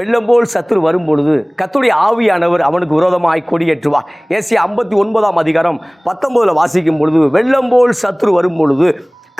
வெள்ளம் போல் சத்துரு வரும் பொழுது கத்துடைய ஆவியானவர் அவனுக்கு விரோதமாய் கொடியேற்றுவார். ஏசி ஐம்பத்தி ஒன்பதாம் அதிகாரம் பத்தொன்பதுல வாசிக்கும் பொழுது வெள்ளம் போல் சத்துரு வரும் பொழுது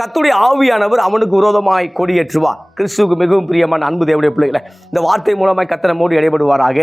கத்துடைய ஆவியானவர் அவனுக்கு விரோதமாய் கொடியேற்றுவார். கிறிஸ்துவுக்கு மிகவும் பிரியமான அன்பு தேவடைய பிள்ளைகளை இந்த வார்த்தை மூலமாய் மூடி இடைபடுவாராக.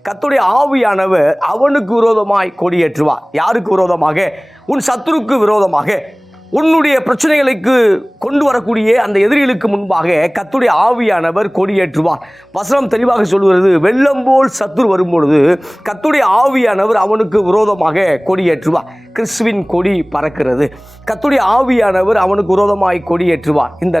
கத்துடைய ஆவியானவர் அவனுக்கு விரோதமாய் கொடியேற்றுவார். யாருக்கு விரோதமாக? உன் சத்துருக்கு விரோதமாக. உன்னுடைய பிரச்சனைகளுக்கு கொண்டு வரக்கூடிய அந்த எதிரிகளுக்கு முன்பாக கத்துடைய ஆவியானவர் கொடியேற்றுவார். வசனம் தெளிவாக சொல்கிறது வெள்ளம் போல் சத்துரு வரும்பொழுது கத்துடைய ஆவியானவர் அவனுக்கு விரோதமாக கொடியேற்றுவார். கிறிஸ்துவின் கொடி பறக்கிறது. கத்துடைய ஆவியானவர் அவனுக்கு விரோதமாய் கொடியேற்றுவார். இந்த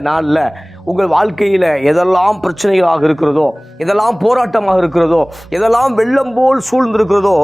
நாளில் உங்கள் வாழ்க்கையில் எதெல்லாம் பிரச்சனைகளாக இருக்கிறதோ எதெல்லாம் போராட்டமாக இருக்கிறதோ எதெல்லாம் வெள்ளம் போல் சூழ்ந்திருக்கிறதோ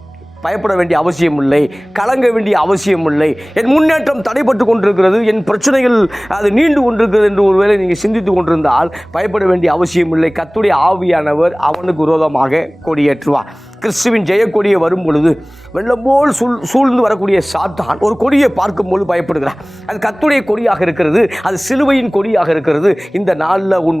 பயப்பட வேண்டிய அவசியம் இல்லை கலங்க வேண்டிய அவசியம் இல்லை என் முன்னேற்றம் தடைப்பட்டு கொண்டிருக்கிறது என் பிரச்சனைகள் அது நீண்டு கொண்டிருக்கிறது என்று ஒருவேளை நீங்கள் சிந்தித்து கொண்டிருந்தால் பயப்பட வேண்டிய அவசியம் இல்லை கத்துடைய ஆவியானவர் அவனுக்கு விரோதமாக கொடியேற்றுவார். கிறிஸ்துவின் ஜெயக்கொடியை வரும் பொழுது வெள்ளம் போல் சூழ் சூழ்ந்து வரக்கூடிய சாத்தான் ஒரு கொடியை பார்க்கும்போது பயப்படுகிறார். அது கத்துடைய கொடியாக இருக்கிறது அது சிலுவையின் கொடியாக இருக்கிறது. இந்த நாளில் உன்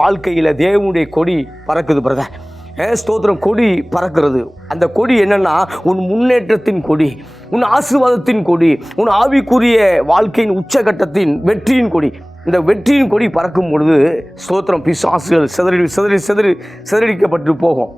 வாழ்க்கையில் தேவனுடைய கொடி பறக்குது பிரதர் ஸ்தோத்திரம். கொடி பறக்கிறது. அந்த கொடி என்னென்னா உன் முன்னேற்றத்தின் கொடி உன் ஆசீர்வாதத்தின் கொடி உன் ஆவிக்குரிய வாழ்க்கையின் உச்சகட்டத்தின் வெற்றியின் கொடி. இந்த வெற்றியின் கொடி பறக்கும் பொழுது ஸ்தோத்திரம் பிசாசுகள் சிதறி சிதறி சிதறி சிதறடிக்கப்பட்டு போகும்.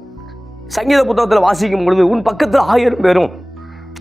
சங்கீத புத்தகத்தில் வாசிக்கும் பொழுது உன் பக்கத்தில் ஆயிரம் பேரும்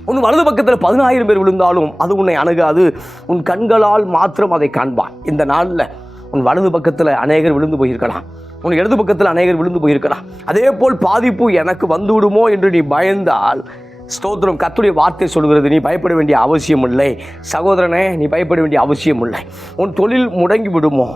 உன் வலது பக்கத்தில் பதினாயிரம் பேர் விழுந்தாலும் அது உன்னை அணுகாது. உன் கண்களால் மாத்திரம் அதை காண்பான் இந்த நாளில் உன் வலது பக்கத்தில் அநேகர் விழுந்து போயிருக்கலாம். உன் இடது பக்கத்தில் அநேகர் விழுந்து போயிருக்கலாம் அதே போல் பாதிப்பு எனக்கு வந்து விடுமோ என்று நீ பயந்தால் ஸ்தோத்திரம் கத்துடைய வார்த்தை சொல்கிறது நீ பயப்பட வேண்டிய அவசியம் இல்லை சகோதரனே நீ பயப்பட வேண்டிய அவசியம் இல்லை உன் தொழில் முடங்கி விடுமோ?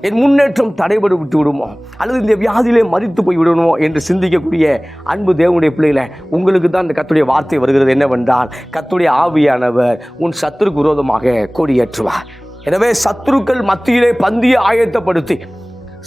என் முன்னேற்றம் தடைபடு விட்டு விடுமோ? அல்லது இந்த வியாதியிலே மறித்து போய் விடுமோ என்று சிந்திக்கக்கூடிய அன்பு தேவனுடைய பிள்ளைகளை உங்களுக்கு தான் இந்த கத்துடைய வார்த்தை வருகிறது. என்னவென்றால் கத்துடைய ஆவியானவர் உன் சத்துருக்கு விரோதமாக கொடியேற்றுவார். எனவே சத்துருக்கள் மத்தியிலே பந்தியை ஆயத்தப்படுத்தி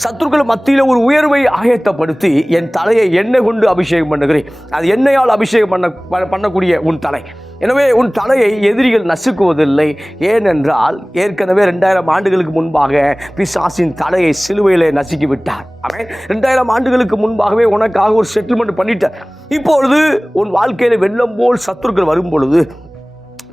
சத்துருக்கள் மத்தியில் ஒரு உயர்வை ஆயத்தப்படுத்தி என் தலையை எண்ணெய் கொண்டு அபிஷேகம் பண்ணுகிறேன். அது எண்ணெயால் அபிஷேகம் பண்ண ப- பண்ணக்கூடிய உன் தலை. எனவே உன் தலையை எதிரிகள் நசுக்குவதில்லை. ஏனென்றால் ஏற்கனவே ரெண்டாயிரம் ஆண்டுகளுக்கு முன்பாக பிசாசின் தலையை சிலுவையிலே நசுக்கி விட்டார் அவன் ரெண்டாயிரம் ஆண்டுகளுக்கு முன்பாகவே உனக்காக ஒரு செட்டில்மெண்ட் பண்ணிட்டார் இப்பொழுது உன் வாழ்க்கையில் வெள்ளம் போல் சத்துருக்கள் வரும் பொழுது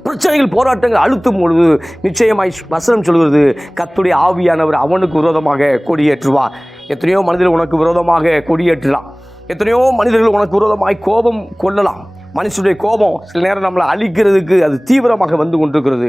பிரச்சனைகள் போராட்டங்கள் அழுத்தும் பொழுது நிச்சயமாய் வசனம் சொல்கிறது கத்துடைய ஆவியானவர் அவனுக்கு விரோதமாக கொடியேற்றுவார். எத்தனையோ மனிதர்கள் உனக்கு விரோதமாக கொடியேற்றலாம். எத்தனையோ மனிதர்கள் உனக்கு விரோதமாய் கோபம் கொள்ளலாம். மனுஷனுடைய கோபம் சில நேரம் நம்மளை அழிக்கிறதுக்கு அது தீவிரமாக வந்து கொண்டிருக்கிறது.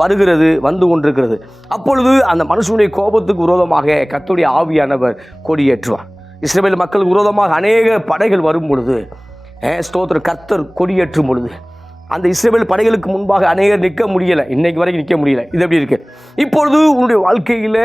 வருகிறது வந்து கொண்டிருக்கிறது. அப்பொழுது அந்த மனுஷனுடைய கோபத்துக்கு விரோதமாக கத்துடைய ஆவியானவர் கொடியேற்றுவார். இஸ்ரேல் மக்களுக்கு விரோதமாக அநேக படைகள் வரும் பொழுது ஸ்தோத்திர கர்த்தர் கொடியேற்றும் பொழுது அந்த இஸ்ரேல் படைகளுக்கு முன்பாக அநேகர் நிற்க முடியலை. இன்னைக்கு வரைக்கும் நிற்க முடியல. இது எப்படி இருக்கு? இப்பொழுது உன்னுடைய வாழ்க்கையில்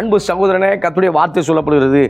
அன்பு சகோதரனே கத்துடைய வார்த்தை சொல்லப்படுகிறது.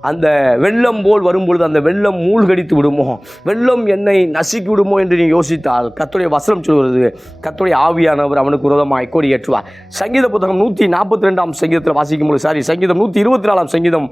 அந்த வெள்ளம் போல் வரும்பொழுது அந்த வெள்ளம் மூழ்கடித்து விடுமோ? வெள்ளம் என்னை நசுக்கி விடுமோ என்று நீ யோசித்தால்? கத்துடைய வசனம் சொல்கிறது கத்துடைய ஆவியானவர் அவனுக்கு விரோதமாக கோடி ஏற்றுவார். சங்கீத புத்தகம் நூற்றி நாற்பத்தி ரெண்டாம் சங்கீதத்தில் வாசிக்கும் பொழுது சாரி சங்கீதம் நூற்றி இருபத்தி நாலாம் சங்கீதம்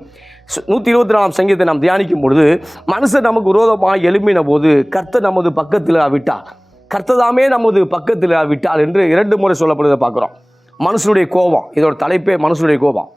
நூற்றி இருபத்தி நாலாம் சங்கீதத்தை நாம் தியானிக்கும் பொழுது மனுஷன் நமக்கு விரோதமாக எழும்பின போது கர்த்தர் நமது பக்கத்தில் விட்டார் கர்த்ததாமே நமது பக்கத்தில் விட்டார் என்று இரண்டு முறை சொல்லப்படுவதை பார்க்குறோம். மனுஷனுடைய கோபம் இதோட தலைப்பே மனுஷனுடைய கோபம்.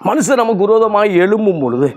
மனுஷன் நமக்கு விரோதமாக எழும்பும் பொழுது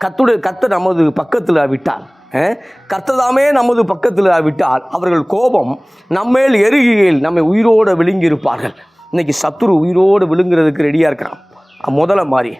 கத்துடைய கத்தை நமது பக்கத்தில் விட்டால் அஹ், கர்த்ததாமே நமது பக்கத்தில் விட்டால் அவர்கள் கோபம் நம்மேல் எருகையில் நம்மை உயிரோடு விழுங்கியிருப்பார்கள். இன்றைக்கி சத்துரு உயிரோடு விழுங்குறதுக்கு ரெடியாக இருக்கிறான் முதல்ல மாதிரி.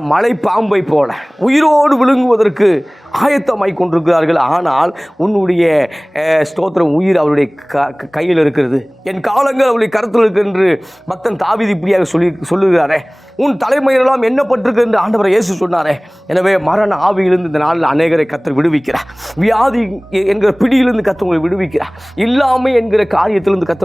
மலை பாம்பை போல உயிரோடு விழுங்குவதற்கு ஆயத்தமாய் கொண்டிருக்கிறார்கள். ஆனால் உன்னுடைய ஸ்தோத்திரம் உயிர் அவருடைய க க- கையில் இருக்கிறது. என் காலங்கள் அவருடைய கருத்தில் இருக்கு என்று பக்தன் தாவிதி இப்படியாக சொல்லி சொல்லுகிறாரே. உன் தலைமையிலெல்லாம் என்னப்பட்டிருக்கு என்று ஆண்டவர் இயேசு சொன்னாரே. எனவே மரண ஆவியிலிருந்து இந்த நாளில் அநேகரை கத்தர் விடுவிக்கிறார். வியாதி என்கிற பிடியிலிருந்து கத்தர் உங்களை விடுவிக்கிறார். இல்லாமை என்கிற காரியத்திலிருந்து கத்தர்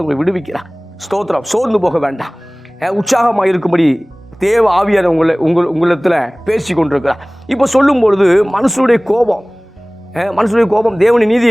உங்களை விடுவிக்கிறார். ஸ்தோத்திரம் சோர்ந்து போக வேண்டாம். உற்சாகமாக இருக்கும்படி தேவ ஆவியார் உங்களை உங்கள் உங்களிடத்தில் பேசி கொண்டிருக்கிறார் இப்போ சொல்லும் பொழுது மனுஷனுடைய கோபம் மனுஷனுடைய கோபம் தேவனுடைய நீதி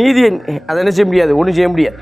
நீதியை அதை என்ன செய்ய முடியாது ஒன்றும் செய்ய முடியாது.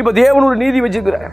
இப்போ தேவனோட நீதி வச்சுக்கிறார்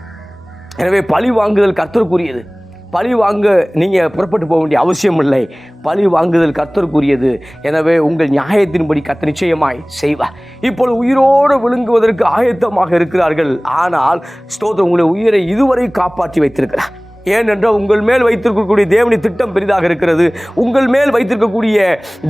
எனவே பழி வாங்குதல் கர்த்தருக்குரியது. பழி வாங்க நீங்கள் புறப்பட்டு போக வேண்டிய அவசியம் இல்லை. பழி வாங்குதல் கர்த்தருக்குரியது. எனவே உங்கள் நியாயத்தின்படி கத்த நிச்சயமாய் செய்வார். இப்போது உயிரோடு விழுங்குவதற்கு ஆயத்தமாக இருக்கிறார்கள். ஆனால் ஸ்தோத்திரம் உங்களை உயிரை இதுவரை காப்பாற்றி வைத்திருக்கிறார். ஏனென்றால் உங்கள் மேல் வைத்திருக்கக்கூடிய தேவனுடைய திட்டம் பெரிதாக இருக்கிறது. உங்கள் மேல் வைத்திருக்கக்கூடிய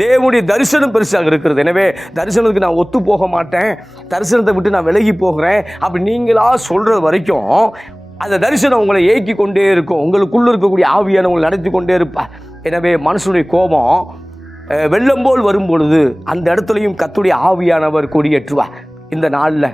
தேவனுடைய தரிசனம் பெருசாக இருக்கிறது. எனவே தரிசனத்துக்கு நான் ஒத்து போக மாட்டேன். தரிசனத்தை விட்டு நான் விலகி போகிறேன். அப்படி நீங்களா சொல்கிற வரைக்கும் அந்த தரிசனம் உங்களை ஏக்கி கொண்டே இருக்கும். உங்களுக்குள்ளே இருக்கக்கூடிய ஆவியான உங்களை நடத்தி கொண்டே இருப்பா. எனவே மனுஷனுடைய கோபம் வெள்ளம் போல் வரும் பொழுது அந்த இடத்துலையும் கத்துடைய ஆவியானவர் கொடியேற்றுவா இந்த நாளில்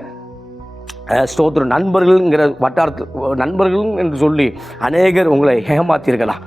ஸ்தோத்திரம். நண்பர்கள்ங்கிற வட்டாரத்தில் நண்பர்கள் என்று சொல்லி அநேகர் உங்களை ஏமாத்தியிருக்கலாம்.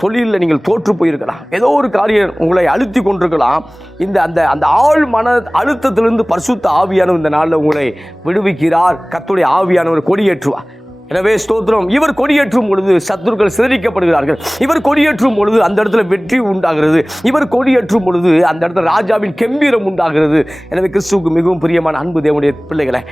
தொழிலில் நீங்கள் தோற்று போயிருக்கலாம். ஏதோ ஒரு காரியம் உங்களை அழுத்தி கொண்டிருக்கலாம். இந்த அந்த அந்த ஆள் மன அழுத்தத்திலிருந்து பரிசுத்த ஆவியானவர் இந்த நாளில் உங்களை விடுவிக்கிறார். கத்துடைய ஆவியானவர் கொடியேற்றுவார். எனவே ஸ்தோத்திரம். இவர் கொடியேற்றும் பொழுது சத்துருக்கள் சிதறிக்கப்படுகிறார்கள். இவர் கொடியேற்றும் பொழுது அந்த இடத்துல வெற்றி உண்டாகிறது. இவர் கொடியேற்றும் பொழுது அந்த இடத்துல ராஜாவின் கெம்பீரம் உண்டாகிறது. எனவே கிறிஸ்துவுக்கு மிகவும் பிரியமான அன்பு தேவனுடைய பிள்ளைகளை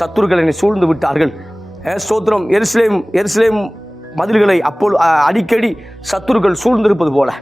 சத்துருக்கள் என்னை சூழ்ந்து விட்டார்கள். ஸ்தோத்திரம். எருசலேம் எருசலேம் மதில்களை அப்போ அடிக்கடி சத்துருக்கள் சூழ்ந்திருப்பது போல.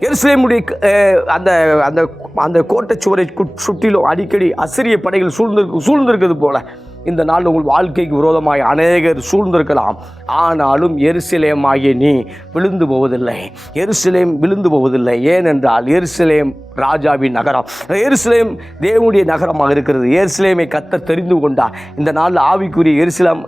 எருசலேமுடைய அந்த அந்த அந்த கோட்டை சுவரை கு- சுற்றிலும் அடிக்கடி அசிரிய படைகள் சூழ்ந்து சூழ்ந்திருக்கிறது போல. இந்த நாள் உங்கள் வாழ்க்கைக்கு விரோதமாய் அநேகர் சூழ்ந்திருக்கலாம். ஆனாலும் எருசலேமாகிய நீ விழுந்து போவதில்லை. எருசலேம் விழுந்து போவதில்லை. ஏனென்றால் எருசலேம் ராஜாவின் நகரம். எருசலேம் தேவனுடைய நகரமாக இருக்கிறது. எருசலேமை கத்த தெரிந்து கொண்டார். இந்த நாள் ஆவிக்குரிய எருசலேம்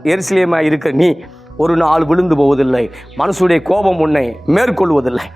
எருசலேமாய் இருக்கிற நீ ஒரு நாள் விழுந்து போவதில்லை. மனசுடைய கோபம் உன்னை மேற்கொள்வதில்லை.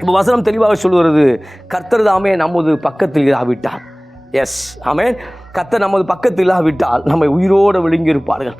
இப்போ வசனம் தெளிவாக சொல்வது கர்த்தர் தாமே நமது பக்கத்தில் ஆவிட்டார் எஸ் ஆமேன் கத்த நமது பக்கத்தில் இல்லாவிட்டால் நம்மை உயிரோடு விழுங்கி இருப்பார்கள்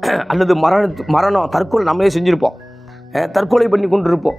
அல்லது மரண மரணம் தற்கொலை நம்மளே செஞ்சுருப்போம். தற்கொலை பண்ணி கொண்டிருப்போம்.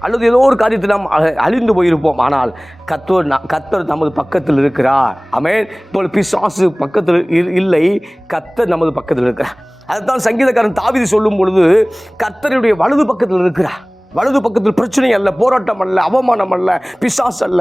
அல்லது ஏதோ ஒரு காரியத்தில் நாம் அழிந்து போயிருப்போம். ஆனால் கத்தோர் கத்தர் நமது பக்கத்தில் இருக்கிறார். அமேன் இப்போ பிசாசு பக்கத்தில் இல்- இல்லை. கத்தர் நமது பக்கத்தில் இருக்கிறார். அதுதான் சங்கீதக்காரன் தாவிதி சொல்லும் பொழுது கத்தருடைய வலது பக்கத்தில் இருக்கிறார். வலது பக்கத்தில் பிரச்சனை அல்ல போராட்டம் அல்ல அவமானம் அல்ல பிசாஸ் அல்ல.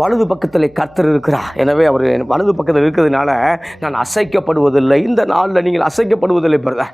வலது பக்கத்தில் கர்த்தர் இருக்கிறார். எனவே அவர் என் வலது பக்கத்தில் இருக்கிறதுனால நான் அசைக்கப்படுவதில்லை. இந்த நாளில் நீங்கள் அசைக்கப்படுவதில்லை பிரதர்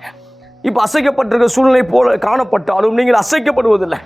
இப்போ அசைக்கப்பட்டிருக்க சூழ்நிலை போல காணப்பட்டாலும் நீங்கள் அசைக்கப்படுவதில்லை.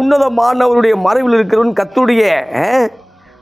உன்னதமானவருடைய மறைவில் இருக்கிறவன் கத்துடைய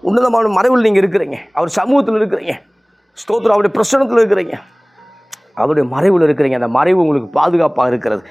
உன்னதமான மறைவில் நீங்கள் இருக்கிறீங்க. அவர் சமூகத்தில் இருக்கிறீங்க. ஸ்தோத்திரம் அவருடைய பிரசனத்தில் இருக்கிறீங்க. அவருடைய மறைவில் இருக்கிறீங்க. அந்த மறைவு உங்களுக்கு பாதுகாப்பாக இருக்கிறது.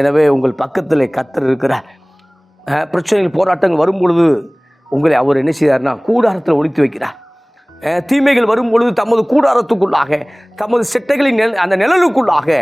எனவே உங்கள் பக்கத்தில் கத்தர் இருக்கிறார் பிரச்சனைகள் போராட்டங்கள் வரும்பொழுது உங்களை அவர் என்ன செய்தார்னா கூடாரத்தில் ஒழித்து வைக்கிறார். தீமைகள் வரும்பொழுது தமது கூடாரத்துக்குள்ளாக தமது செட்டைகளின் நெல் அந்த நிழலுக்குள்ளாக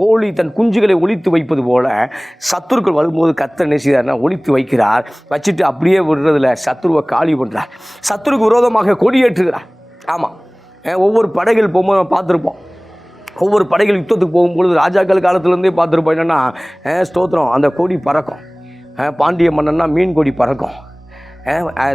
கோழி தன் குஞ்சுகளை ஒழித்து வைப்பது போல சத்துருக்கள் வரும்போது கத்தர் என்ன செய்தார்னா ஒழித்து வைக்கிறார். வச்சுட்டு அப்படியே விடுறதுல சத்துருவை காலி பண்ணுறார் சத்துருக்கு விரோதமாக கொடியேற்றுகிறார். ஆமாம் ஒவ்வொரு படைகள் போகும்போது நம்ம பார்த்துருப்போம். ஒவ்வொரு படைகள் யுத்தத்துக்கு போகும்பொழுது ராஜாக்கள் காலத்துலேருந்தே பார்த்துருப்போம் என்னென்னா ஸ்தோத்திரம் அந்த கொடி பறக்கும். பாண்டிய மன்னன்னா மீன் கொடி பறக்கும்.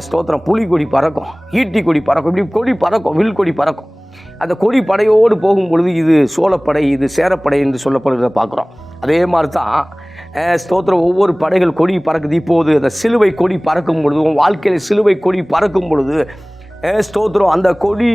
ஸ்தோத்திரம் புலி கொடி பறக்கும் ஈட்டி கொடி பறக்கும் இப்படி கொடி பறக்கும் வில் கொடி பறக்கும். அந்த கொடி படையோடு போகும் பொழுது இது சோழப்படை இது சேரப்படை என்று சொல்லப்படுகிறத பார்க்குறோம். அதே மாதிரி தான் ஸ்தோத்திரம் ஒவ்வொரு படைகள் கொடி பறக்குது. இப்போது அந்த சிலுவை கொடி பறக்கும் பொழுது உன் வாழ்க்கையில் சிலுவை கொடி பறக்கும் பொழுது ஸ்தோத்திரம் அந்த கொடி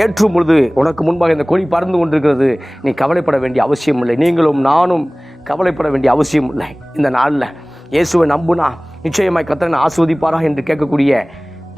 ஏற்றும் பொழுது உனக்கு முன்பாக இந்த கொடி பறந்து கொண்டிருக்கிறது. நீ கவலைப்பட வேண்டிய அவசியம் இல்லை. நீங்களும் நானும் கவலைப்பட வேண்டிய அவசியம் இல்லை. இந்த நாளில் இயேசுவை நம்புனா நிச்சயமாய் கத்தனை ஆஸ்வதிப்பாரா என்று கேட்கக்கூடிய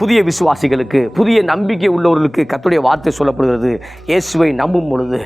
புதிய விசுவாசிகளுக்கு புதிய நம்பிக்கை உள்ளவர்களுக்கு கத்துடைய வார்த்தை சொல்லப்படுகிறது. இயேசுவை நம்பும் பொழுது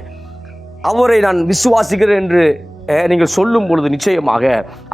அவரை நான் விசுவாசிக்கிறேன் என்று நீங்கள் சொல்லும் பொழுது நிச்சயமாக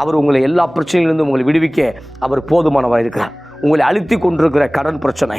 அவர் உங்களை எல்லா பிரச்சனையிலிருந்தும் உங்களை விடுவிக்க அவர் போதுமானவர் இருக்கிறார் உங்களை அழுத்தி கொண்டிருக்கிற கடன் பிரச்சனை.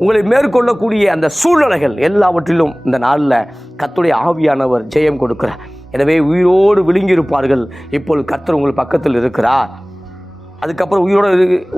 உங்களை மேற்கொள்ளக்கூடிய அந்த சூழ்நிலைகள் எல்லாவற்றிலும் இந்த நாளில் கத்துடைய ஆவியானவர் ஜெயம் கொடுக்கிறார். எனவே உயிரோடு விழுங்கியிருப்பார்கள். இப்போது கத்தர் உங்கள் பக்கத்தில் இருக்கிறார். அதுக்கப்புறம் உயிரோட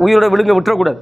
உயிரோட விழுங்க விட்டுறக்கூடாது.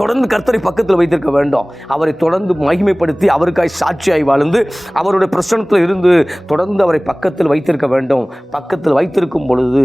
தொடர்ந்து கர்த்தரை பக்கத்தில் வைத்திருக்க வேண்டும். அவரை தொடர்ந்து மகிமைப்படுத்தி அவருக்காய் சாட்சியாய் வாழ்ந்து அவருடைய பிரசனத்தில் இருந்து தொடர்ந்து அவரை பக்கத்தில் வைத்திருக்க வேண்டும். பக்கத்தில் வைத்திருக்கும் பொழுது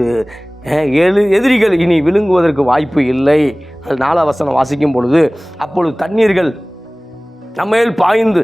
எழு எதிரிகள் இனி விழுங்குவதற்கு வாய்ப்பு இல்லை. அது நாலாவசனம் வாசிக்கும் பொழுது அப்பொழுது தண்ணீர்கள் நம்மேல் பாய்ந்து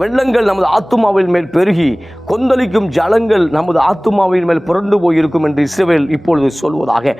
வெள்ளங்கள் நமது ஆத்துமாவின் மேல் பெருகி கொந்தளிக்கும் ஜலங்கள் நமது ஆத்துமாவின் மேல் புரண்டு போயிருக்கும் என்று இஸ்ரேல் இப்பொழுது சொல்வதாக.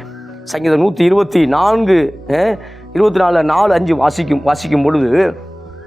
சங்கீதம் நூற்றி இருபத்தி நான்கு இருபத்தி நாலு நாலு அஞ்சு வாசிக்கும் வாசிக்கும் பொழுது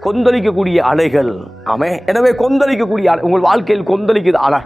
கொந்தளிக்கக்கூடிய அலைகள். ஆமே எனவே கொந்தளிக்கக்கூடிய அலை உங்கள் வாழ்க்கையில் கொந்தளிக்குது அலை.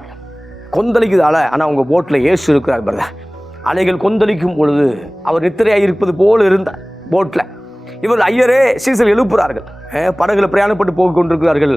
கொந்தளிக்குது அலை. ஆனால் உங்கள் போட்டில் ஏசு இருக்கிறார் பிரதர் அலைகள் கொந்தளிக்கும் பொழுது அவர் நித்திரையாக இருப்பது போல் இருந்தார் போட்டில். இவர் ஐயரே சீசல் எழுப்புறார்கள். படகுல பிரயாணப்பட்டு போய் கொண்டிருக்கிறார்கள்.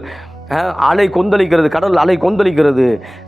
அலை கொந்தளிக்கிறது கடல் அலை கொந்தளிக்கிறது.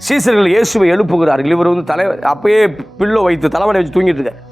சீசர்கள் இயேசுவை எழுப்புகிறார்கள். இவர் வந்து தலை அப்பயே பில்லோ வைத்து தலைவனை வச்சு தூங்கிட்டு இருக்கார்.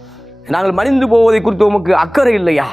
நாங்கள் மணிந்து போவதை குறித்து உமக்கு அக்கறை இல்லையா?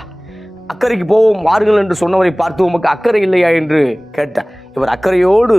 அக்கறைக்கு போவோம் வாருங்கள் என்று சொன்னவரை பார்த்து உமக்கு அக்கறை இல்லையா என்று கேட்டார். இவர் அக்கறையோடு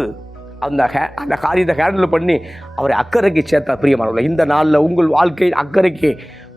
அந்த ஹே அந்த காரியத்தை ஹேண்டில் பண்ணி அவரை அக்கறைக்கு சேர்த்தா பிரியமானவர்கள் இந்த நாளில் உங்கள் வாழ்க்கை அக்கறைக்கு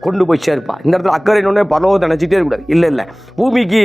கொண்டு போய் சேர்ப்பா. இந்த இடத்துல அக்கறைன்னு பரலோகத்தை நினச்சிட்டே இருக்கக்கூடாது. இல்லை இல்லை. பூமிக்கு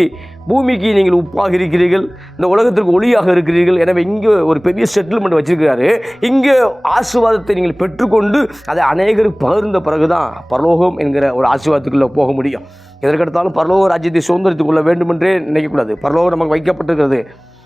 பூமிக்கு நீங்கள் உப்பாக இருக்கிறீர்கள் இந்த உலகத்திற்கு ஒளியாக இருக்கிறீர்கள். எனவே இங்கே ஒரு பெரிய செட்டில்மெண்ட் வச்சுருக்கிறாரு. இங்கே ஆசீர்வாதத்தை நீங்கள் பெற்றுக்கொண்டு அதை அநேகருக்கு பகிர்ந்த பிறகு தான் பரலோகம் என்கிற ஒரு ஆசீர்வாதத்துக்குள்ளே போக முடியும். எதற்கெடுத்தாலும் பரலோக ராஜ்யத்தை சுதந்திரத்துக்குள்ள வேண்டுமென்றே நினைக்கக்கூடாது. பரலோகம் நமக்கு வைக்கப்பட்டிருக்கிறது.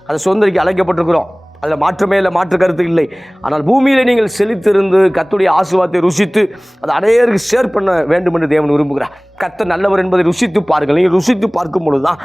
அதை சுதந்திரிக்க அழைக்கப்பட்டிருக்கிறோம். அதில் மாற்றமே இல்லை மாற்று கருத்து இல்லை. ஆனால் பூமியில் நீங்கள் செழித்திருந்து கத்துடைய ஆசீர்வாதத்தை ருசித்து அதை அநேகருக்கு ஷேர் பண்ண வேண்டும் என்று தேவன் விரும்புகிறார். கத்த நல்லவர் என்பதை ருசித்து பாருங்கள். நீங்கள் ருசித்து பார்க்கும் பொழுது தான்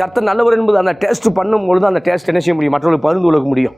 கர்த்தர் நல்லவர் என்பது அந்த டேஸ்ட் பண்ணும் பொழுது அந்த டேஸ்ட் என்ன செய்ய முடியும்? மற்றவர்களுக்கு பகிர்ந்து கொள்ள முடியும்.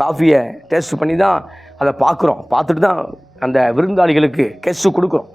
காஃபியை டேஸ்ட் பண்ணி தான் அதை பார்க்குறோம். பார்த்துட்டு தான் அந்த விருந்தாளிகளுக்கு கெஸ்ட்டு கொடுக்குறோம்.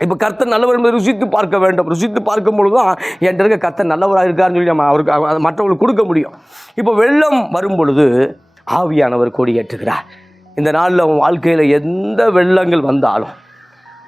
இப்போ கர்த்தர் நல்லவர் என்பதை ருசித்து பார்க்க வேண்டும். ருசித்து பார்க்கும் பொழுது தான் என்கிட்ட இருக்க கர்த்தர் நல்லவராக இருக்காருன்னு சொல்லி நம்ம அவருக்கு அவ- அதை மற்றவங்களுக்கு கொடுக்க முடியும். இப்போ வெள்ளம் வரும் பொழுது ஆவியானவர் கொடியேற்றுகிறார். இந்த நாளில் அவன் வாழ்க்கையில் எந்த வெள்ளங்கள் வந்தாலும்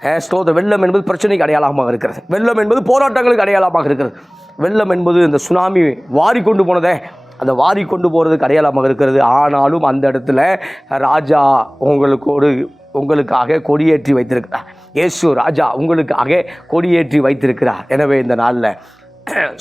ஸ்தோத வெள்ளம் என்பது பிரச்சனைக்கு அடையாளமாக இருக்கிறது. வெள்ளம் என்பது போராட்டங்களுக்கு அடையாளமாக இருக்கிறது. வெள்ளம் என்பது இந்த சுனாமி வாரி கொண்டு போனதே அந்த வாரி கொண்டு போகிறதுக்கு அடையாளமாக இருக்கிறது. ஆனாலும் அந்த இடத்துல ராஜா உங்களுக்கு ஒரு உங்களுக்காக கொடியேற்றி வைத்திருக்கிறார். இயேசு ராஜா உங்களுக்காக கொடியேற்றி வைத்திருக்கிறார். எனவே இந்த நாளில்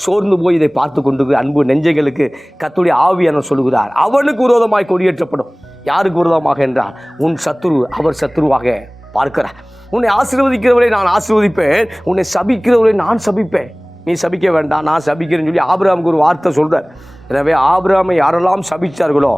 சோர்ந்து போய் இதை பார்த்து கொண்டு அன்பு நெஞ்சைகளுக்கு கத்துடைய ஆவியான சொல்லுகிறார். அவனுக்கு விரோதமாய் கொடியேற்றப்படும். யாருக்கு விரோதமாக என்றால் உன் சத்துரு அவர் சத்துருவாக பார்க்கிறார். உன்னை ஆசீர்வதிக்கிறவரை நான் ஆசீர்வதிப்பேன். உன்னை சபிக்கிறவரை நான் சபிப்பேன். நீ சபிக்க வேண்டாம் நான் சபிக்கிறேன்னு சொல்லி ஆபிராமுக்கு ஒரு வார்த்தை சொல்கிறார் எனவே ஆபிராமை யாரெல்லாம் சபித்தார்களோ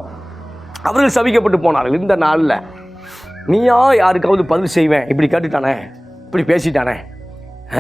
அவர்கள் சபிக்கப்பட்டு போனார்கள். இந்த நாளில் நீயா யாருக்காவது பதில் செய்வேன்? இப்படி கேட்டுட்டானே? இப்படி பேசிட்டானே?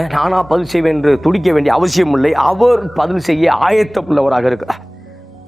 நானா பதில் செய்வேன் என்று துடிக்க வேண்டிய அவசியம் இல்லை அவர் பதில் செய்ய ஆயத்தமுள்ளவராக இருக்கிறார்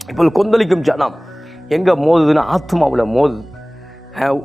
இப்போ கொந்தளிக்கும் ஜனம். எங்கே மோதுதுன்னா ஆத்மாவில் மோது.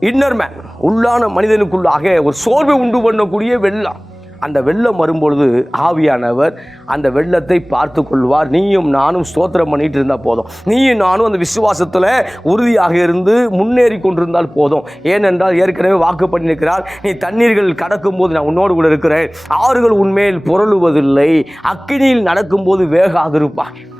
இன்னர் மேன் உள்ளான மனிதனுக்குள்ளாக ஒரு சோர்வை உண்டு பண்ணக்கூடிய வெள்ளம். அந்த வெள்ளம் வரும்பொழுது ஆவியானவர் அந்த வெள்ளத்தை பார்த்து கொள்வார் நீயும் நானும் ஸ்தோத்திரம் பண்ணிட்டு இருந்தால் போதும். நீயும் நானும் அந்த விசுவாசத்தில் உறுதியாக இருந்து முன்னேறி கொண்டிருந்தால் போதும். ஏனென்றால் ஏற்கனவே வாக்கு பண்ணியிருக்கிறார் நீ தண்ணீர்கள் கடக்கும்போது நான் உன்னோடு கூட இருக்கிறேன். ஆறுகள் உன்மேல் புரளுவதில்லை. அக்கினியில் நடக்கும்போது வேகாதிருப்பாய்.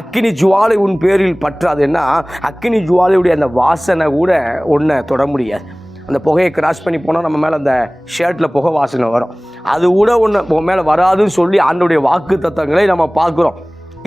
அக்கினி ஜுவாலை உன் பேரில் பற்றாதுன்னா அக்கினி ஜுவாலையுடைய அந்த வாசனை கூட ஒன்றை தொட முடியாது. அந்த புகையை கிராஸ் பண்ணி போனால் நம்ம மேலே அந்த ஷர்ட்டில் புகை வாசனை வரும். அது கூட ஒன்று மேலே வராதுன்னு சொல்லி ஆண்டுடைய வாக்கு தத்தங்களை நம்ம பார்க்குறோம்.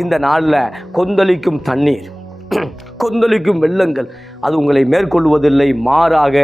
இந்த நாளில் கொந்தளிக்கும் தண்ணீர் கொந்தளிக்கும் வெள்ளங்கள் அது உங்களை மேற்கொள்வதில்லை மாறாக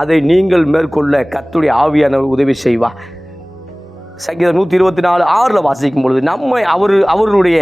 அதை நீங்கள் மேற்கொள்ள கத்துடைய ஆவியானவர் உதவி செய்வா சங்கீதம் நூற்றி இருபத்தி நாலு ஆறில் வாசிக்கும் பொழுது நம்மை அவர் அவருடைய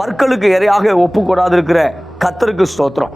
பற்களுக்கு இறையாக ஒப்புக்கூடாது இருக்கிற கத்தருக்கு ஸ்தோத்திரம்.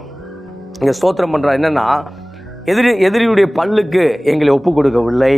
இங்கே ஸ்தோத்திரம் பண்ணுறா என்னென்னா எதிரி எதிரியுடைய பல்லுக்கு எங்களை ஒப்பு கொடுக்கவில்லை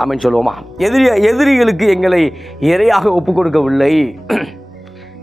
ஆமென்னு சொல்லுவோமா? எதிரி எதிரிகளுக்கு எங்களை இரையாக ஒப்பு கொடுக்கவில்லை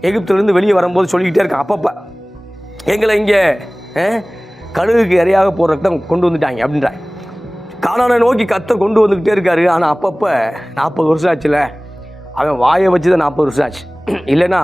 எகிப்திலிருந்து வெளியே வரும்போது சொல்லிக்கிட்டே இருக்கான் அப்பப்போ எங்களை இங்கே கழுகுக்கு இரையாக போடுறதுக்கு தான் கொண்டு வந்துட்டாங்க அப்படின்றாங்க காணான நோக்கி கத்தை கொண்டு வந்துக்கிட்டே இருக்காரு. ஆனால் அப்பப்போ நாற்பது வருஷம் ஆச்சுல. அவன் வாயை வச்சு தான் நாற்பது வருஷம் ஆச்சு. இல்லைன்னா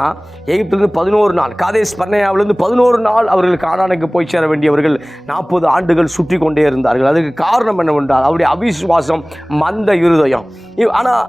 எகிப்திலிருந்து பதினோரு நாள் காதேஸ் பர்ணையாவிலிருந்து பதினோரு நாள் அவர்கள் காணானுக்கு போய் சேர வேண்டியவர்கள் நாற்பது ஆண்டுகள் சுற்றி கொண்டே இருந்தார்கள். அதுக்கு காரணம் என்னவென்றால் அவருடைய அவிசுவாசம் மந்த இருதயம். ஆனால்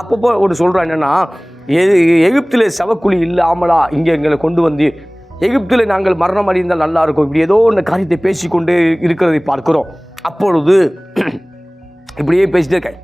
அப்பப்போ ஒரு சொல்கிறான் என்னென்னா எ- எகிப்திலே சவக்குழி இல்லாமலா இங்கே எங்களை கொண்டு வந்து எகிப்தில் நாங்கள் மரணம் அடைந்தால் நல்லா இருக்கும். இப்படி ஏதோ ஒன்று காரியத்தை பேசிக்கொண்டே இருக்கிறதை பார்க்கிறோம். அப்பொழுது இப்படியே பேசிட்டே இருக்கேன்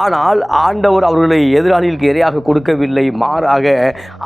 ஆனால் ஆண்டவர் அவர்களை எதிராளிகளுக்கு இரையாக கொடுக்கவில்லை மாறாக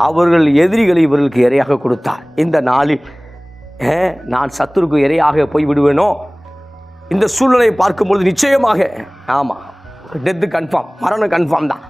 அவர்கள் எதிரிகளை இவர்களுக்கு இரையாக கொடுத்தார். இந்த நாளில் நான் சத்துருக்கு இரையாக போய் விடுவேனோ இந்த சூழ்நிலையை பார்க்கும்பொழுது நிச்சயமாக ஆமாம் டெத்து கன்ஃபார்ம் மரணம் கன்ஃபார்ம் தான்.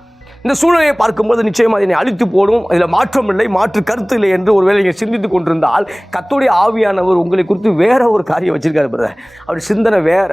இந்த சூழ்நிலையை பார்க்கும்போது நிச்சயமாக என்னை அழித்து போடும் இதில் மாற்றம் இல்லை மாற்று கருத்து இல்லை என்று ஒருவேளை நீங்கள் சிந்தித்து கொண்டிருந்தால் கத்தோடைய ஆவியானவர் உங்களை குறித்து வேற ஒரு காரியம் வச்சிருக்காரு பிரதர் அவர் சிந்தனை வேற.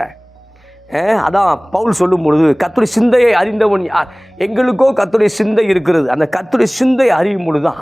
அதான் பவுல் சொல்லும் பொழுது கத்துடைய சிந்தையை அறிந்தவன் யார்? எங்களுக்கோ கத்துடைய சிந்தை இருக்கிறது. அந்த கத்துடைய சிந்தை அறியும் பொழுது தான்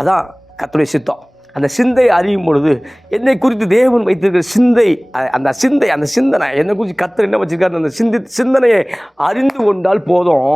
அதான் கத்துடைய சித்தம். அந்த சிந்தை அறியும் பொழுது என்னை குறித்து தேவன் வைத்திருக்கிற சிந்தை அந்த சிந்தை அந்த சிந்தனை என்னை குறித்து கத்தர் என்ன வச்சுருக்காரு அந்த சிந்தி சிந்தனையை அறிந்து கொண்டால் போதும்.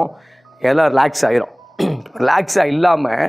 எல்லாம் ரிலாக்ஸ் ஆகிரும் ரிலாக்ஸாக இல்லாமல்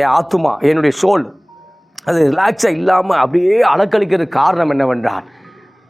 என் ஆத்துமா என்னுடைய சோல் அது ரிலாக்ஸாக இல்லாமல் அப்படியே அலக்கழிக்கிற காரணம் என்னவென்றால்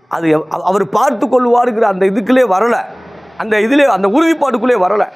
அது அவர் பார்த்து கொள்வாருங்கிற அந்த இதுக்குள்ளே வரலை. அந்த இதிலே அந்த உறுதிப்பாட்டுக்குள்ளே வரலை.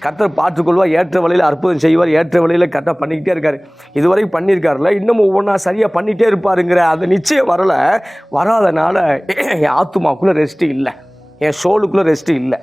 கர்த்தர் பார்த்துக்கொள்வார் ஏற்ற வழியில் அற்புதம் செய்வார் ஏற்ற வழியில் கரெக்டாக பண்ணிக்கிட்டே இருக்கார். இதுவரை பண்ணியிருக்காருல இன்னும் ஒவ்வொன்றா சரியாக பண்ணிகிட்டே இருப்பாருங்கிற அந்த நிச்சயம் வரலை. வராதனால என் ஆத்துமாக்குள்ளே ரெஸ்ட்டு இல்லை. என் சோலுக்குள்ளே ரெஸ்ட்டு இல்லை.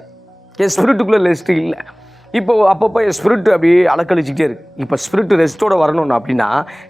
என் ஸ்பிரிட்டுக்குள்ளே ரெஸ்ட்டு இல்லை. இப்போ அப்பப்போ என் ஸ்பிரிட் அப்படியே அலக்கழிச்சிக்கிட்டே இருக்கு. இப்போ ஸ்பிரிட் ரெஸ்ட்டோட வரணும் அப்படின்னா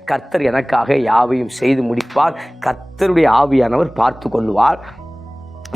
கர்த்தர் எனக்காக யாவையும் செய்து முடிப்பார். கர்த்தருடைய ஆவியானவர் பார்த்து கொள்வார்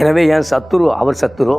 எனவே என் சத்துரு அவர் சத்துரு.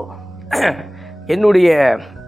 என்னுடைய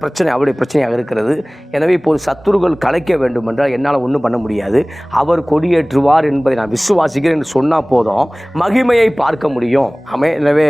பிரச்சனை அவருடைய பிரச்சனையாக இருக்கிறது. எனவே இப்போது சத்துருகள் கலைக்க வேண்டும் என்றால் என்னால் ஒன்றும் பண்ண முடியாது. அவர் கொடியேற்றுவார் என்பதை நான் விசுவாசிக்கிறேன் என்று சொன்னால் போதும். மகிமையை பார்க்க முடியும். ஆமே எனவே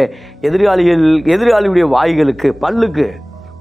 எதிராளிகள் எதிராளியுடைய வாய்களுக்கு பல்லுக்கு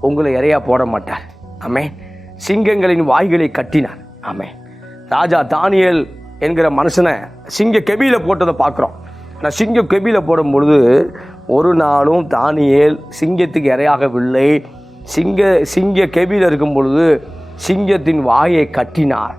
உங்களை இறையா போட மாட்டார். அமேன் சிங்கங்களின் வாய்களை கட்டினார் அமேன் ராஜா தானியேல் என்கிற மனுஷனை சிங்க கெபியில் போட்டதை பார்க்குறோம். ஆனால் சிங்க கெபியில் போடும் பொழுது ஒரு நாளும் தானியேல் சிங்கத்துக்கு இரையாகவில்லை. சிங்க சிங்க கெபியில் இருக்கும் பொழுது சிங்கத்தின் வாயை கட்டினார்.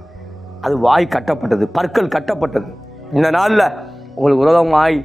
அது வாய் கட்டப்பட்டது பற்கள் கட்டப்பட்டது. இந்த நாளில் உங்களுக்கு விரோதமாய்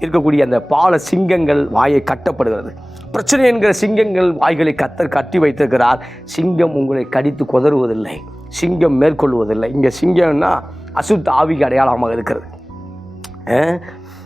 இருக்கக்கூடிய அந்த பால சிங்கங்கள் வாயை கட்டப்படுகிறது. பிரச்சனை என்கிற சிங்கங்கள் வாய்களை கத்தர் கட்டி வைத்திருக்கிறார். சிங்கம் உங்களை கடித்து குதறுவதில்லை. சிங்கம் மேற்கொள்வதில்லை. இங்கே சிங்கம்னா அசுத்த ஆவிக்கு அடையாளமாக இருக்கிறது.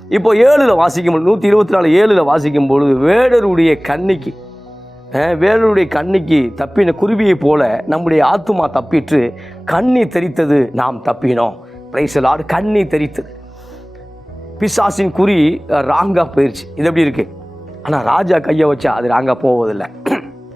இப்போ ஏழில் வாசிக்கும் நூற்றி இருபத்தி நாலு ஏழில் வாசிக்கும் பொழுது வேடருடைய கண்ணிக்கு வேடருடைய கண்ணிக்கு தப்பின குருவியைப் போல நம்முடைய ஆத்துமா தப்பிற்று கண்ணி தெரித்தது நாம் தப்பினோம். பிரைசலாடு கண்ணி தெரித்தது பிசாசின் குறி ராங்காக போயிடுச்சு இது எப்படி இருக்கு? ஆனால் ராஜா கையை வச்சா அது ராங்காக போவதில்லை.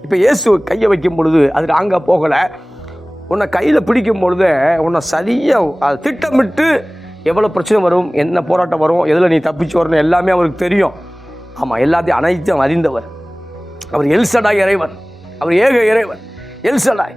இப்போ இயேசு கையை வைக்கும் பொழுது அது ராங்காக போகலை. உன்னை கையில் பிடிக்கும் பொழுது உன்னை சரியாக அது திட்டமிட்டு எவ்வளோ பிரச்சனை வரும் என்ன போராட்டம் வரும் எதில் நீ தப்பிச்சு வரணும் எல்லாமே அவருக்கு தெரியும். ஆமாம் எல்லாத்தையும் அனைத்தும் அறிந்தவர். அவர் எல்சடாய் இறைவன். அவர் ஏக இறைவன். எல்சடாய்.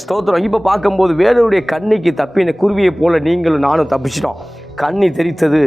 ஸ்தோத்திரம். இப்போ பார்க்கும்போது வேடருடைய கண்ணிக்கு தப்பின குருவியை போல் நீங்களும் நானும் தப்பிச்சிட்டோம். கண்ணி தெரித்தது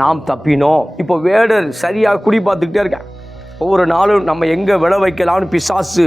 நாம் தப்பினோம். இப்போ வேடர் சரியாக குடி பார்த்துக்கிட்டே இருக்கேன் ஒவ்வொரு நாளும் நம்ம எங்கே விளை வைக்கலாம்னு பிசாசு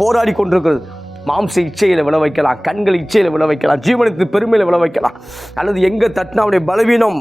போராடி கொண்டிருக்கிறது. மாம்ச இச்சையில் விளை வைக்கலாம் கண்கள் இச்சையில் விளை வைக்கலாம் ஜீவனத்து பெருமையில் விளை வைக்கலாம். அல்லது எங்கே தட்டினா அவனுடைய பலவீனம்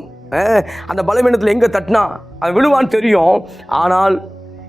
அந்த பலவீனத்தில் எங்கே தட்டினா அது விழுவான்னு தெரியும். ஆனால்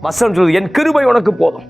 வசனம் சொல்லுது என் கிருபை உனக்கு போதும்.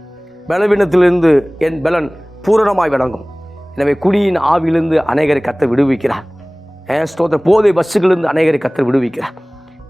பலவீனத்திலிருந்து என் பலன் பூரணமாய் விளங்கும். எனவே குடியின் ஆவிலிருந்து அநேகரை கத்தர் விடுவிக்கிறார். ஸ்தோத்திர போதை பஸ்ஸுகளிலிருந்து அநேகரை கத்தர் விடுவிக்கிறார்.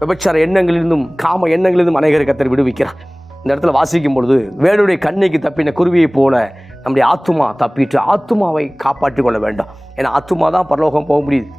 விபச்சார எண்ணங்களிலிருந்தும் காம எண்ணங்களிலிருந்தும் அநேகரை கத்தர் விடுவிக்கிறார். இந்த இடத்துல வாசிக்கும் பொழுது வேடுடைய கண்ணைக்கு தப்பின குருவியைப் போல நம்முடைய ஆத்துமா தப்பிட்டு ஆத்துமாவை காப்பாற்றிக் கொள்ள வேண்டும். ஏன்னா ஆத்துமா தான் பரலோகம் போக முடியுது.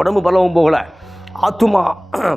உடம்பு பரலோகம் போகலை. ஆத்துமா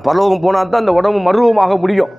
பரலோகம் போனால் தான் இந்த உடம்பு மருவமாக முடியும்.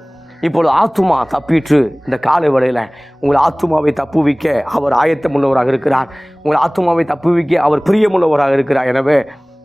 இப்பொழுது ஆத்துமா தப்பிற்று. இந்த காலை வேளையில் உங்கள் ஆத்துமாவை தப்புவிக்க அவர் ஆயத்தமுள்ளவராக இருக்கிறார். உங்கள் ஆத்துமாவை தப்புவிக்க அவர் பிரியமுள்ளவராக இருக்கிறார். எனவே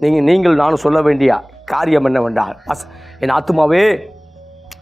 நீங்கள் நீங்கள் நானும் சொல்ல வேண்டிய காரியம் என்னவென்றால் அஸ் என் ஆத்துமாவே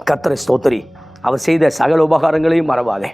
கத்தரை ஸ்தோத்திரி. அவர் செய்த சகல உபகாரங்களையும் மறவாதே.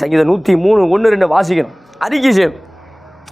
சங்கீதம் நூற்றி மூணு ஒன்று ரெண்டு வாசிக்கணும். அறிக்கை செய்யும்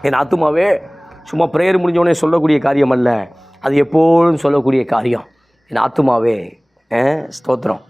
என் ஆத்துமாவே சும்மா ப்ரேயர் முடிஞ்சோடனே சொல்லக்கூடிய காரியம் அல்ல. அது எப்போதும் சொல்லக்கூடிய காரியம். என் ஆத்துமாவே ஸ்தோத்திரம்.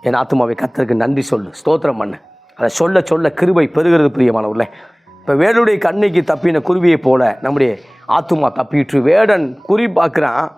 என் ஆத்துமாவை கத்தருக்கு நன்றி சொல்லு. ஸ்தோத்திரம் பண்ணு. அதை சொல்ல சொல்ல கிருபை பெறுகிறது பிரியமானவர்களே. இப்போ வேடனுடைய கண்ணைக்கு தப்பின குருவியைப் போல நம்முடைய ஆத்துமா தப்பிட்டு வேடன் குறி பார்க்குறான்.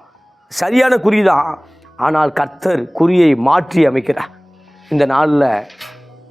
சரியான குறி தான் ஆனால் கர்த்தர் குறியை மாற்றி அமைக்கிறார். இந்த நாளில்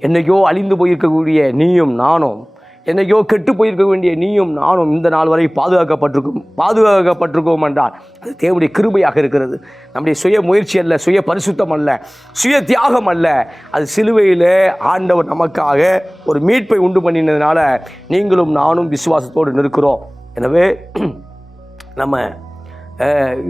என்னைக்கோ அழிந்து போயிருக்கக்கூடிய நீயும் நானும் என்னைக்கோ கெட்டு போயிருக்க வேண்டிய நீயும் நானும் இந்த நாள் வரை பாதுகாக்கப்பட்டிருக்கும் பாதுகாக்கப்பட்டிருக்கோம் என்றால் அது தேவனுடைய கிருபையாக இருக்கிறது. நம்முடைய சுய முயற்சி அல்ல சுய பரிசுத்தம் அல்ல சுய தியாகம் அல்ல. அது சிலுவையில் ஆண்டவர் நமக்காக ஒரு மீட்பை உண்டு பண்ணினதுனால நீங்களும் நானும் விசுவாசத்தோடு நிற்கிறோம். எனவே நம்ம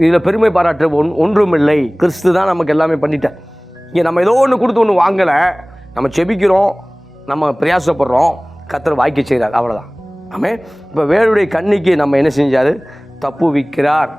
இதில் பெருமை பாராட்ட ஒன் ஒன்றும் இல்லை. கிறிஸ்து தான் நமக்கு எல்லாமே பண்ணிட்டேன் இங்கே நம்ம ஏதோ ஒன்று கொடுத்து ஒன்று வாங்கலை. நம்ம செபிக்கிறோம் நம்ம பிரயாசப்படுறோம். கத்தர் வாய்க்க செய்கிறார். அவ்வளோதான் ஆமே இப்போ வேடுடைய கண்ணிக்கு நம்ம என்ன செஞ்சார்? தப்பு விற்கிறார்.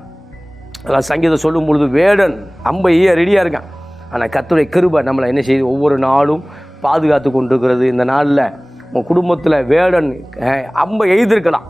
அதான் சங்கீதம் சொல்லும் பொழுது வேடன் அம்பை ஈய ரெடியாக இருக்கான். ஆனால் கத்துடைய கிருபை நம்மளை என்ன செய்யுது? ஒவ்வொரு நாளும் பாதுகாத்து கொண்டிருக்கிறது. இந்த நாளில் உங்கள் குடும்பத்தில் வேடன் அம்பை எய்திருக்கலாம்.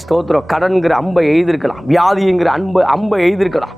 ஸ்தோத்திரம். கடன்கிற அம்பை எய்திருக்கலாம். வியாதிங்கிற அன்பை அம்பை எய்திருக்கலாம்.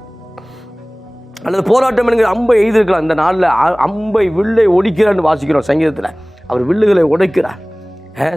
அல்லது போராட்டம் என்கிற அம்பை எய்திருக்கலாம். இந்த நாளில் அம்பை வில்லை ஒடிக்கிறான்னு வாசிக்கிறோம் சங்கீதத்தில். அவர் வில்லுகளை உடைக்கிறார்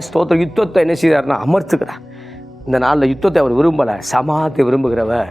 ஸ்தோத்திர யுத்தத்தை என்ன செய்தார்னா அமர்த்துக்கிறார் இந்த நாளில் யுத்தத்தை அவர் விரும்பலை. சமாதத்தை விரும்புகிறவர்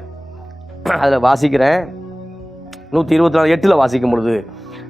அதில் வாசிக்கிறேன். நூற்றி இருபத்தி நாலு எட்டில் வாசிக்கும் பொழுது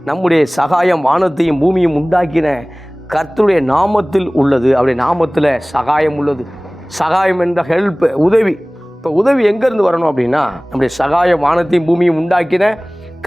நம்முடைய சகாயம் வானத்தையும் பூமியும் உண்டாக்கின கர்த்தருடைய நாமத்தில் உள்ளது. அவருடைய நாமத்தில் சகாயம் உள்ளது. சகாயம் என்ற ஹெல்ப் உதவி. இப்போ உதவி எங்கேருந்து வரணும் அப்படின்னா நம்முடைய சகாயம் வானத்தையும் பூமியும் உண்டாக்கின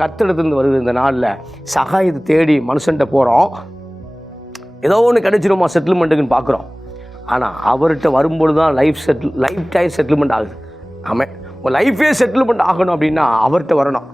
கர்த்தரிடத்துலேருந்து வருது இந்த நாளில். சகாயத்தை தேடி மனுஷன்ட்ட போகிறோம் ஏதோ ஒன்று கிடைச்சிருமா செட்டில்மெண்ட்டுக்குன்னு பார்க்குறோம். ஆனால் அவர்கிட்ட வரும்பொழுது தான் life settle life time settlement ஆகுது ஆமாம் உங்கள் லைஃபே செட்டில்மெண்ட் ஆகணும் அப்படின்னா அவர்கிட்ட வரணும்.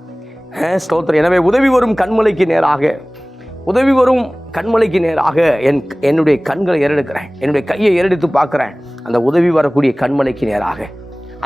ஸ்தோத்திரம். எனவே உதவி வரும் கண்மலைக்கு நேராக. உதவி வரும் கண்மலைக்கு நேராக என் என்னுடைய கண்களை ஏறெடுக்கிறேன். என்னுடைய கையை ஏறெடுத்து பார்க்குறேன். அந்த உதவி வரக்கூடிய கண்மலைக்கு நேராக.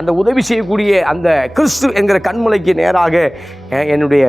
அந்த உதவி செய்யக்கூடிய அந்த கிறிஸ்து என்கிற கண்மலைக்கு நேராக என்னுடைய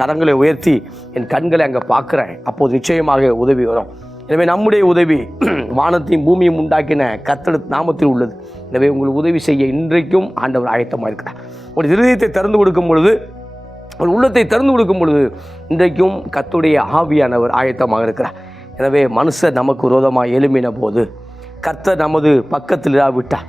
கரங்களை உயர்த்தி என் கண்களை அங்கே பார்க்குறேன். அப்போது நிச்சயமாக உதவி வரும். எனவே நம்முடைய உதவி வானத்தையும் பூமியும் உண்டாக்கின கத்தட நாமத்தில் உள்ளது. எனவே உங்களுக்கு உதவி செய்ய இன்றைக்கும் ஆண்டவர் ஆயத்தமாக இருக்கிறார். ஒரு இருதயத்தை திறந்து கொடுக்கும் பொழுது ஒரு உள்ளத்தை திறந்து கொடுக்கும் பொழுது இன்றைக்கும் கத்துடைய ஆவியானவர் ஆயத்தமாக இருக்கிறார். எனவே மனுஷர் நமக்கு விரோதமாக எழும்பின போது கர்த்தர் நமது பக்கத்தில் இராவிட்டார்.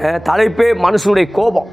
தலைப்பே மனுஷனுடைய கோபம்.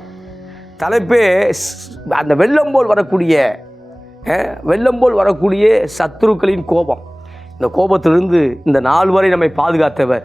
தலைப்பே ஸ்- அந்த வெள்ளம் போல் வரக்கூடிய வெள்ளம் போல் வரக்கூடிய சத்துருக்களின் கோபம். இந்த கோபத்திலிருந்து இந்த நாள் வரை நம்மை பாதுகாத்தவர்.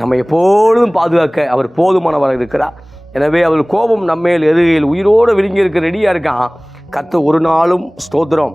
நம்மை எப்பொழுதும் பாதுகாக்க அவர் போதுமானவராக இருக்கிறார். எனவே அவர் கோபம் நம்மேல் எதுகையில் உயிரோடு விழுங்கி இருக்க ரெடியாக இருக்கான். கத்த ஒரு நாளும் ஸ்தோத்திரம்.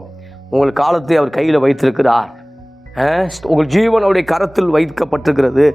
உங்கள் காலத்தை அவர் கையில் வைத்திருக்கிறார். உங்கள் ஜீவன் அவருடைய கரத்தில் வைக்கப்பட்டிருக்கிறது.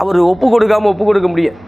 அவர் ஒப்பு கொடுக்காமல் ஒப்பு கொடுக்க முடியாது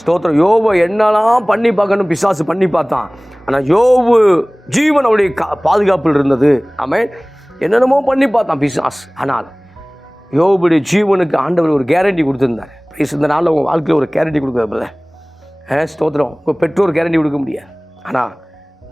ஸ்தோத்திரம். யோபு என்னெல்லாம் பண்ணி பார்க்கணும்? பிசாசு பண்ணி பார்த்தான். ஆனால் யோபு ஜீவன் அவருடைய கா பாதுகாப்பில் இருந்தது. ஆமென். என்னென்னமோ பண்ணி பார்த்தான் பிசாஸ். ஆனால் யோபுடைய ஜீவனுக்கு ஆண்டவர் ஒரு கேரண்டி கொடுத்துருந்தார். ப்ளீஸ் இந்த நாளில் உங்கள் வாழ்க்கையில் ஒரு கேரண்டி கொடுக்குறது ஏ ஸ்தோத்திரம். உங்கள் பெற்றோர் கேரண்டி கொடுக்க முடியாது. ஆனால்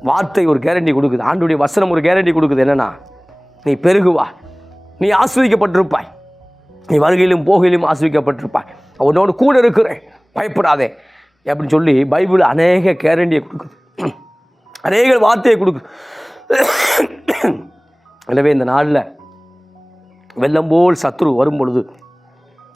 வார்த்தை ஒரு கேரண்டி கொடுக்குது. ஆண்டுடைய வசனம் ஒரு கேரண்டி கொடுக்குது. என்னன்னா நீ பெருகுவா. நீ ஆஸ்வதிக்கப்பட்டிருப்பாய் நீ வருகையிலும் போகையிலும் ஆசிரிக்கப்பட்டிருப்பாய் உன்னோட கூட இருக்கிறேன். பயப்படாதே அப்படின்னு சொல்லி பைபிள் அநேக கேரண்டியை கொடுக்குது. அநேக வார்த்தையை கொடுக்குது. எனவே இந்த நாளில் வெள்ளம் போல் சத்ரு வரும் பொழுது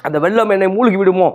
அந்த வெள்ளம் என்னை மூழ்கி விடுமோ?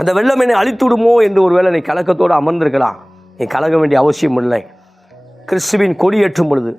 அந்த வெள்ளம் என்னை அழித்து விடுமோ என்று ஒருவேளை நீ கலக்கத்தோடு அமர்ந்திருக்கலாம். நீ கலக வேண்டிய அவசியம் இல்லை. கிறிஸ்துவின் கொடியேற்றும் பொழுது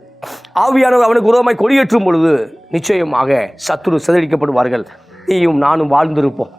ஆவியானவர் அவனுக்கு உருவமாய் கொடியேற்றும் பொழுது நிச்சயமாக சத்துரு சிதறடிக்கப்படுவார்கள். நீயும் நானும் வாழ்ந்திருப்போம்.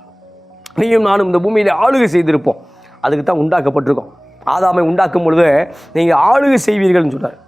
நீயும் நானும் இந்த பூமியில் ஆளுகை செய்திருப்போம். அதுக்கு தான் உண்டாக்கப்பட்டிருக்கோம். ஆதாமை உண்டாக்கும் பொழுது நீங்கள் ஆளுகை செய்வீர்கள்னு சொன்னார்.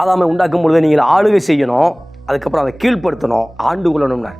ஆதாமை உண்டாக்கும் பொழுது நீங்கள் ஆளுகை செய்யணும் அதுக்கப்புறம் அதை கீழ்ப்படுத்தணும் ஆண்டு கொள்ளணும்னா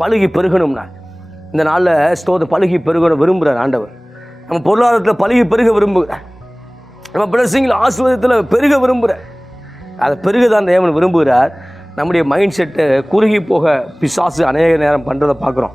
பழுகி பெருகணும்னா இந்த நாளில் ஸ்தோத பழுகி பெருகணும் விரும்புகிறார் ஆண்டவர். நம்ம பொருளாதாரத்தில் பழுகி பெருக விரும்புகிறார். நம்ம பிளஸிங்கில் ஆசிர்வாதத்தில் பெருக விரும்புகிறார். அதை பெருக தான் தேவன் விரும்புகிறார். நம்முடைய மைண்ட் செட்டை குறுகி போக பிசாசு அநேக நேரம் பண்ணுறதை பார்க்குறோம்.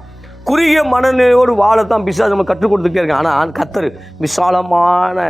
குறுகிய மனநிலையோடு வாழத்தான் பிசாசு நம்ம கற்றுக் கொடுத்துட்டே இருக்காங்க ஆனால் கத்தர் விசாலமான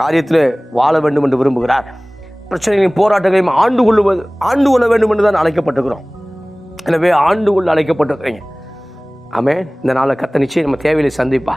காரியத்தில் வாழ வேண்டும் என்று விரும்புகிறார். பிரச்சனைகளையும் போராட்டங்களையும் ஆண்டு கொள்ளுவது ஆண்டு கொள்ள வேண்டும் என்று தான் அழைக்கப்பட்டிருக்கிறோம். எனவே ஆண்டு கொள்ள அழைக்கப்பட்டிருக்கிறீங்க. ஆமே இந்த நாளில் கத்த நிச்சயம் நம்ம தேவையில்லை சந்திப்பா.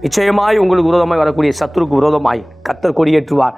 நிச்சயமாய் உங்களுக்கு விரோதமாய் வரக்கூடிய சத்துருக்கு விரோதமாய் கத்தர் கொடியேற்றுவார். கத்-